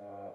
呃